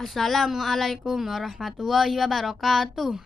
Assalamualaikum warahmatullahi wabarakatuh.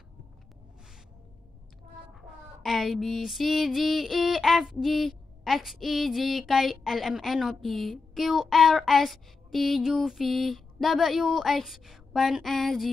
A B C D E F G X E G K L M N O P Q R S T U V W X Y Z.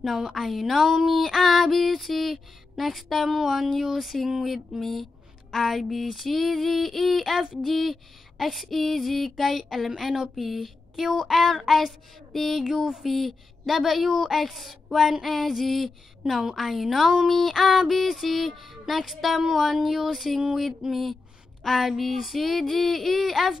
Now I know me A B C. Next time when you sing with me. I B C D E F G X E G K L M N O P Q R S T U V W X Y and Z. Now I know me A B C. Next time when you sing with me. A B C D E F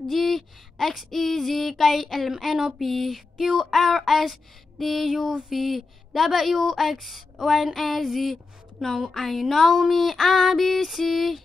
G X E Z K L M N O P Q R S T U V W X Y and Z. Now I know me A B C.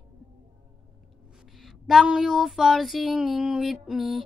Thank you for singing with me.